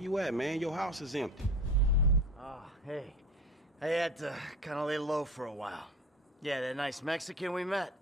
you at, man? Your house is empty. Oh, hey. I had to kind of lay low for a while. Yeah, that nice Mexican we met.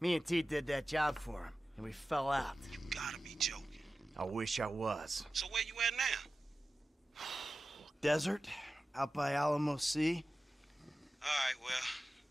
Me and T did that job for him, and we fell out. You gotta be joking. I wish I was. So where you at now? Desert, out by Alamo Sea. All right, well,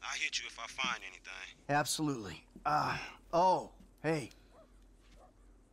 I'll hit you if I find anything. Absolutely. Uh, oh, hey.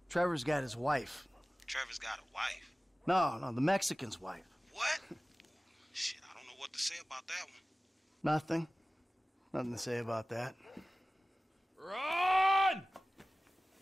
Trevor's got his wife. Trevor's got a wife. No, no, the Mexican's wife. What? Shit, I don't know what to say about that one. Nothing. Nothing to say about that. Run!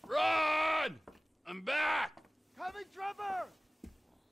Run! I'm back! Coming, Trevor!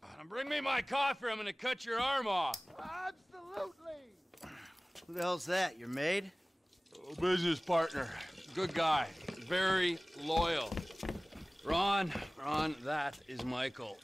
Uh, bring me my coffee, I'm gonna cut your arm off. Absolutely! Who the hell's that? Your maid? Oh, business partner. Good guy. Very loyal. Ron, Ron, that is Michael.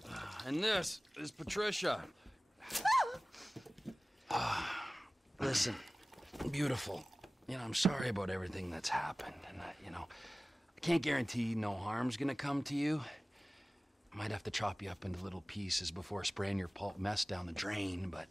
And this is Patricia. Ah, listen, beautiful. You know, I'm sorry about everything that's happened. And, you know, I can't guarantee no harm's gonna come to you. I might have to chop you up into little pieces before spraying your pulp mess down the drain, but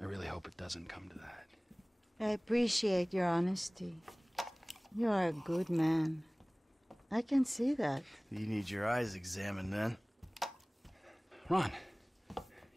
I really hope it doesn't come to that. I appreciate your honesty. You are a good man. I can see that. You need your eyes examined then. Ron,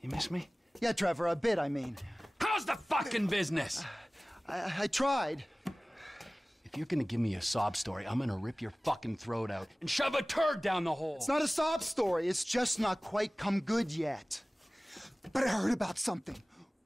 you miss me? Yeah, Trevor, a bit, I mean. How's the fucking business? I, I tried. If you're gonna give me a sob story, I'm gonna rip your fucking throat out and shove a turd down the hole. It's not a sob story, it's just not quite come good yet. But I heard about something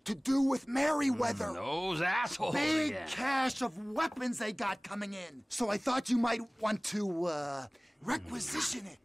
to do with Merryweather. Those assholes Big again. cache of weapons they got coming in. So I thought you might want to, uh, requisition it.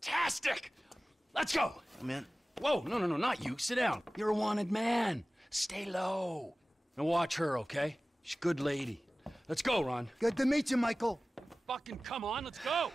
Fantastic! Let's go! I'm in. Whoa, no, no, no, not you. Sit down. You're a wanted man. Stay low. Now watch her, okay? She's a good lady. Let's go, Ron. Good to meet you, Michael. Fucking come on, let's go!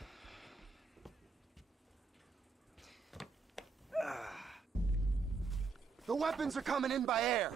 The weapons are coming in by air.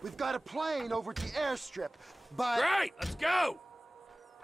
We've got a plane over at the airstrip, but Right, let's go!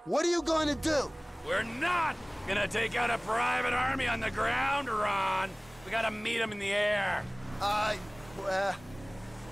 what are you going to do? We're not gonna take out a private army on the ground, Ron. We gotta meet them in the air. Uh, uh,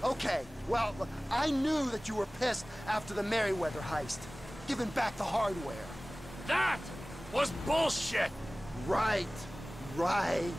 okay. Well, I knew that you were pissed after the Merryweather heist, giving back the hardware. That was bullshit! Right, right.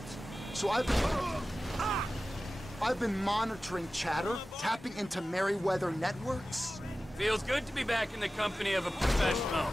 So I've been, I've been monitoring chatter, tapping into Merryweather networks. Feels good to be back in the company of a professional.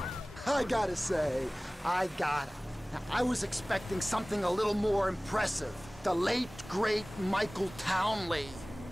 I gotta say, I gotta. Now, I was expecting something a little more impressive. The late, great Michael Townley.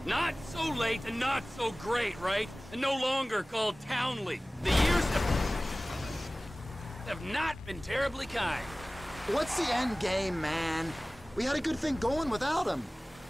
Not so late and not so great, right? And no longer called Townley. The years have, have not been terribly kind. What's the end game, man? We had a good thing going without him.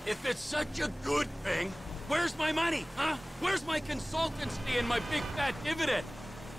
If it's such a good thing, where's my money, huh? Where's my consultancy and my big fat dividend?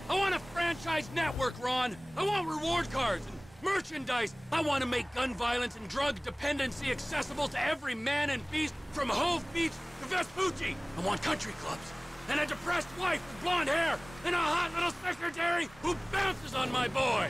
I want a franchise network, Ron. I want reward cards and merchandise. I want to make gun violence and drug dependency accessible to every man and beast from Hove Beach to Vespucci. I want country clubs and a depressed wife with blonde hair and a hot little secretary who bounces on my boy.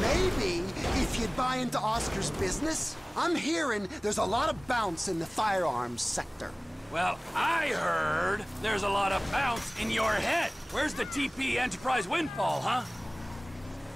Maybe if you'd buy into Oscar's business. I'm hearing there's a lot of bounce in the firearms sector. Well, I heard there's a lot of bounce in your head. Where's the TP Enterprise windfall, huh?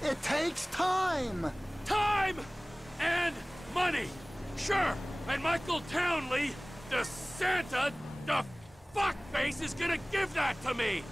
It takes time. Time and money. Sure, and Michael Townley, the Santa, the fuckface, is gonna give that to me.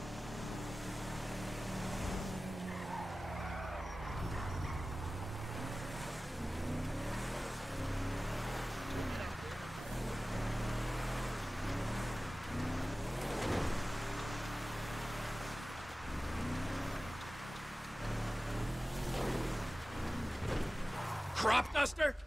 Crop duster?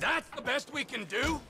That's the best we can do?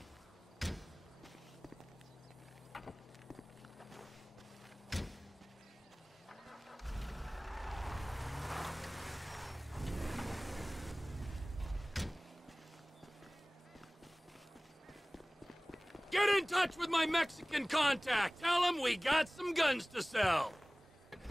Get in touch with my Mexican contact. Tell him we got some guns to sell.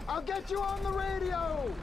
I'll get you on the radio.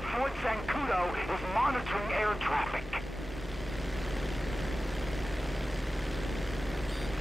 That Fort Zancudo is monitoring air traffic.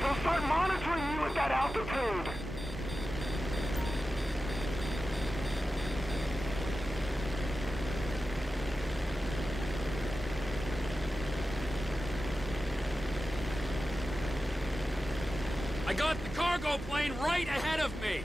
They'll start monitoring you at that altitude. I got the cargo plane right ahead of me.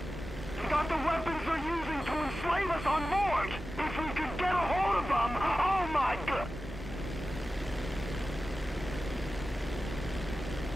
Got the weapons they're using to enslave us on board. If we could get a hold of them, oh my god.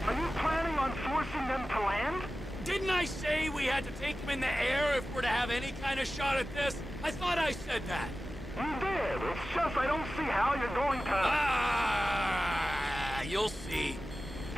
Are you planning on forcing them to land? Didn't I say we had to take them in the air if we're to have any kind of shot at this? I thought I said that. You did. It's just I don't see how you're going to... Ah, you'll see.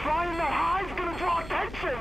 Flying that high's gonna draw attention!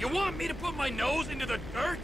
You want me to put my nose into the dirt?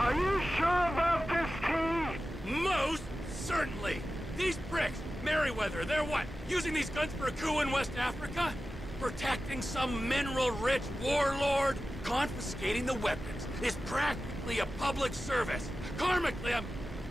Are you sure about this, T? Most certainly. These pricks, Merryweather, they're what? Using these guns for a coup in West Africa? Protecting some mineral-rich warlord? Confiscating the weapons is practically a public service. Karmically, I'm...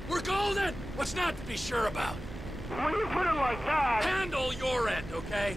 We're golden! What's not to be sure about? When you put it like that... Handle your end, okay?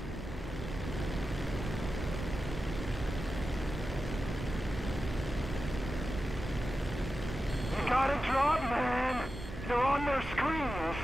You gotta drop, man. They're on their screens.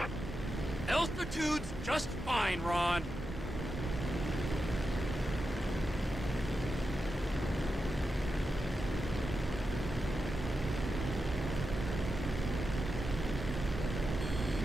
Altitude's just fine, Ron.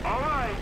All right.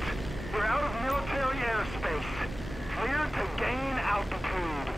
We're out of military airspace. Clear to gain altitude.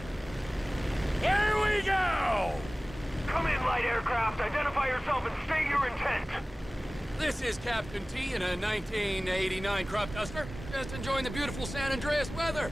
Here we go! Come in, light aircraft. Identify yourself and state your intent. This is Captain T in a 1989 crop duster. Just enjoying the beautiful San Andreas weather.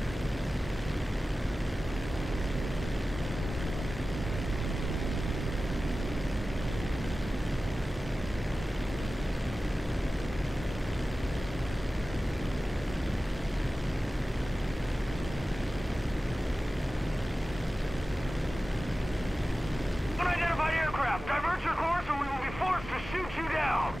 Unidentified aircraft. Divert your course or we will be forced to shoot you down.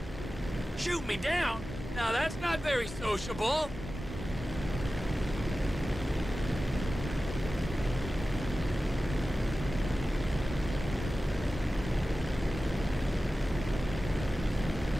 Shoot me down? Now that's not very sociable.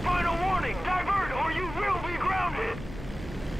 Final warning. Divert or you will be grounded.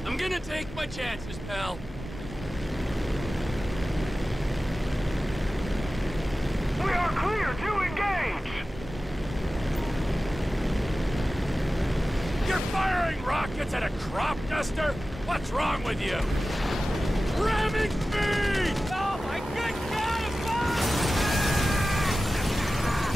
I'm gonna take my chances, pal. We are clear to engage. You're firing rockets at a crop duster? What's wrong with you? Ramming speed! Oh my good God! Ah!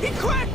He quit!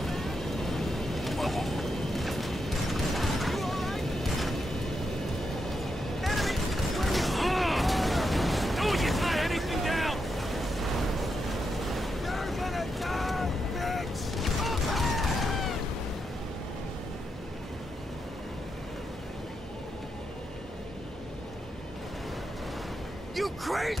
You crazy!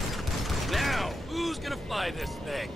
Now, who's gonna fly this thing?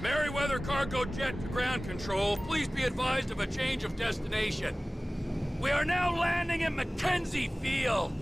Merryweather Cargo Jet to ground control, please be advised of a change of destination. We are now landing in McKenzie Field.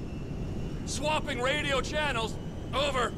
Swapping radio channels. Over.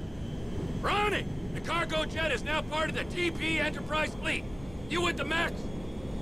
Ronnie, the cargo jet is now part of the TP Enterprise fleet. You with the Max?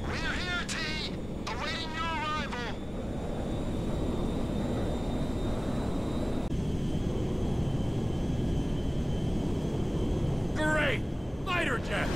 We're here, T. Awaiting your arrival. Great! Fighter jet!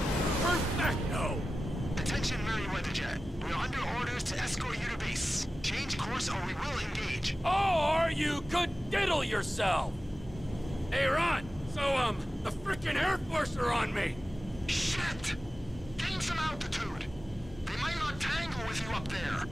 Perfecto! Attention, Merryweather Jet. We are under orders to escort you to base. Change course or we will engage. Or you could diddle yourself! Hey, Ron! So, um, the frickin' Air Force are on me! Shit! Gain some altitude. They might not tangle with you up there.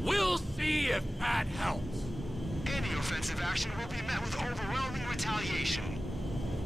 We'll see if that helps. Any offensive action will be met with overwhelming retaliation.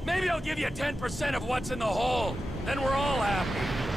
Maybe I'll give you 10% of what's in the hole. Then we're all happy.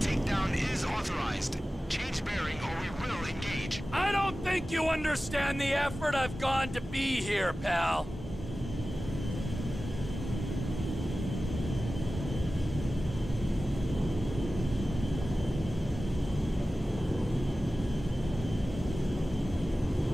Takedown is authorized. Change bearing or we will engage. I don't think you understand the effort I've gone to be here, pal.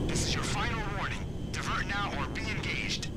This is your final warning. Divert now or be engaged.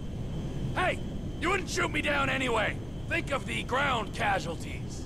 Hey, you wouldn't shoot me down anyway. Think of the ground casualties.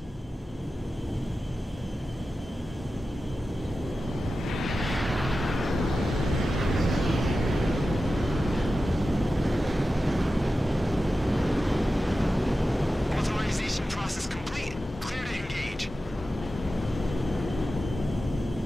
Authorization process complete. Clear to engage.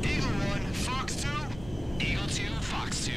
Eagle 1, Fox 2. Eagle 2, Fox 2.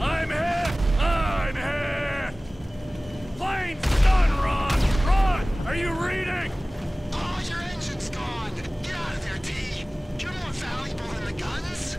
I'm hit! I'm hit! Plane's done, Ron! Ron, are you reading? Oh, your engine's gone! Get out of there, T! You're more valuable than the guns!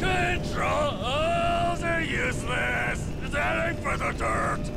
Controls are useless! Is that ain't for the dirt?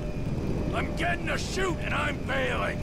I'm getting a shoot and I'm failing.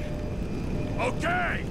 Okay!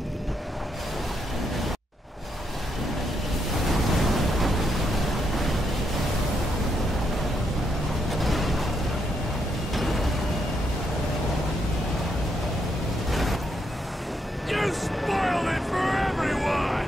You spoiled it for everyone!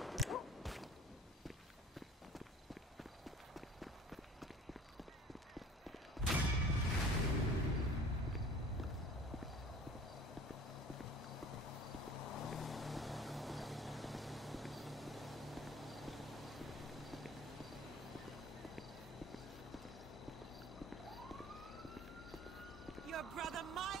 Your brother Mike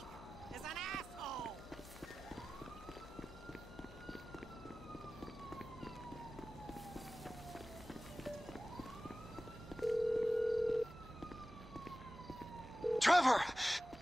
is an asshole! Trevor!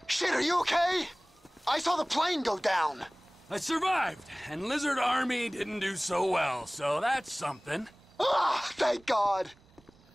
Shit, are you okay? I saw the plane go down. I survived, and Lizard Army didn't do so well, so that's something. Ah, thank God.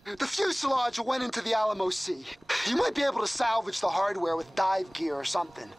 The fuselage went into the Alamo Sea. You might be able to salvage the hardware with dive gear or something.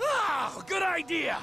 Ah, good idea!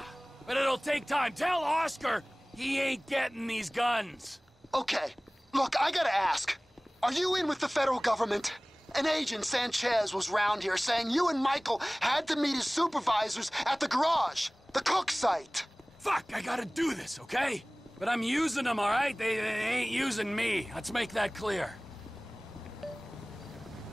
But it'll take time. Tell Oscar he ain't getting these guns. Okay, look, I gotta ask. Are you in with the federal government? An agent, Sanchez, was round here saying you and Michael had to meet his supervisors at the garage, the cook site. Fuck, I gotta do this, okay? But I'm using them, all right? They, they ain't using me. Let's make that clear.